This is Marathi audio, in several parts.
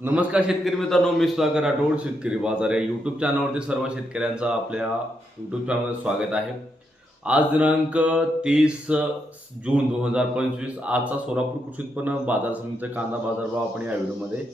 नमस्कार शेतकरी मित्रांनो मी सुधाकर राठोड शेतकरी बाजार या यूट्यूब चॅनलवरती सर्व शेतकऱ्यांचं आपल्या यूट्यूब चॅनलमध्ये स्वागत आहे. आज दिनांक तीस जून दोन हजार पंचवीस आजचा सोलापूर कृषी उत्पन्न बाजार समितीचा कांदा बाजारभाव आपण या व्हिडिओमध्ये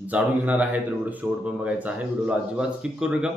जाणून घेणार आहे. तर व्हिडिओ शेवट पण बघायचा आहे. व्हिडिओला अजिबात स्किप करू नका.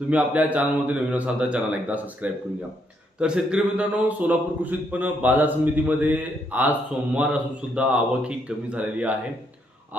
तुम्ही आपल्या चॅनलमध्ये नवीन असाल तर चॅनल एकदा सबस्क्राईब करून घ्या. तर शेतकरी मित्रांनो सोलापूर कृषी उत्पन्न बाजार समितीमध्ये आज सोमवार असून सुद्धा आवक ही कमी झालेली आहे.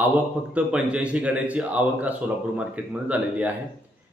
आवक फक्त पंच्याऐंशी गाड्याची आवक आज सोलापूर मार्केटमध्ये झालेली आहे.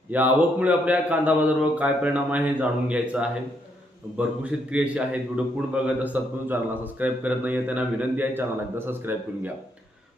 या आवकमुळे आपल्या कांदा बाजारावर काय परिणाम आहे हे जाणून घ्यायचा आहे. भरपूर शेतकरी असे आहेत व्हिडिओ पूर्ण बघत असतात पण चॅनलला सबस्क्राईब करत नाही त्यांना विनंती आहे चॅनलला एकदा सबस्क्राईब करून घ्या.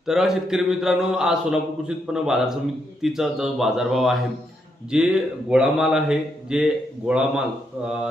तर शेतकरी मित्रांनो आज सोलापूर कृषी उत्पन्न बाजार समितीचा जो बाजारभाव आहे जे गोळामाल आहे जे गोळामाल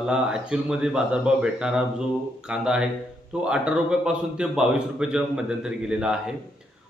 ला ॲक्च्युअलमध्ये बाजारभाव भेटणारा जो कांदा आहे तो अठरा रुपयापासून ते बावीस रुपयाच्या मध्यंतरी गेलेला आहे.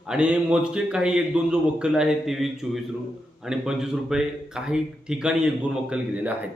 आणि मोजके काही एक दोन जो वक्कल आहे तेवीस चोवीस रु आणि पंचवीस रुपये काही ठिकाणी एक दोन वक्कल गेलेले आहेत.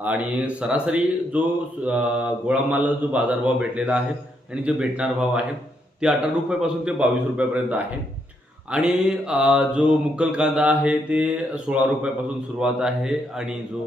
आणि सरासरी जो गोळा गोळामाल जो बाजारभाव भेटलेला आहे आणि जे भेटणार भाव आहे ते अठरा रुपयापासून ते बावीस रुपयापर्यंत आहे. आणि जो मुक्कल कांदा आहे ते सोळा रुपयापासून सुरुवात आहे आणि जो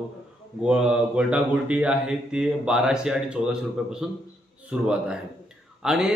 गो गोल्टा गोल्टी आहे ते बाराशे आणि चौदाशे रुपयापासून सुरुवात आहे. आणि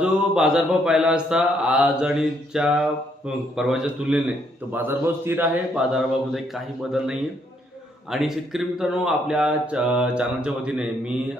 जो बाजारभाव पाहिला असता आज आणिच्या परवाच्या तुलनेने तो बाजारभाव स्थिर आहे. बाजारभावामध्ये काही बदल नाही आहे आणि शेतकरी मित्रांनो आपल्या च- चॅनलच्या वतीने मी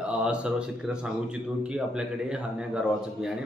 सर्व शेतकऱ्यांना सांगू इच्छितो की आपल्याकडे हाण्या गारवाचं बियाणे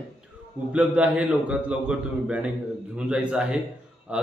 उपलब्ध आहे. लवकरात लवकर तुम्ही बियाणे घेऊन जायचं आहे.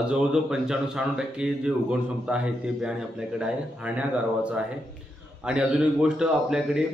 जवळजवळ पंच्याण्णव शहाण्णव टक्के जे उगवण क्षमता आहे ते बियाणे आपल्याकडे आहे. हाण्या गारवाचं आहे. आणि अजून एक गोष्ट आपल्याकडे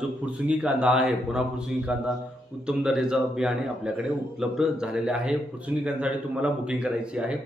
जो फुरसुंगी कांदा आहे पुन्हा फुरसुंगी कांदा उत्तम दर्जाचा बियाणे आपल्याकडे उपलब्ध झालेले आहे. फुरसुंगी कांद्यासाठी तुम्हाला बुकिंग करायची आहे.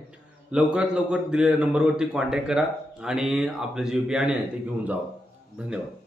लवकरात लवकर दिलेल्या नंबरवरती कॉन्टॅक्ट करा आणि आपलं जे बियाणे आहे ते घेऊन जावं. धन्यवाद.